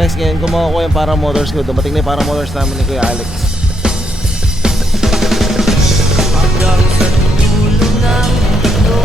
Guys, ngayon gumawa ko yung para motors ko. Dumating na yung para motors namin ni Kuya Alex. Hanggang sa dulo ng mundo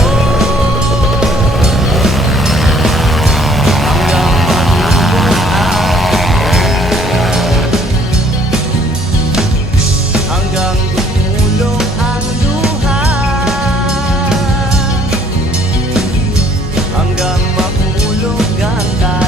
hanggang makulog ang.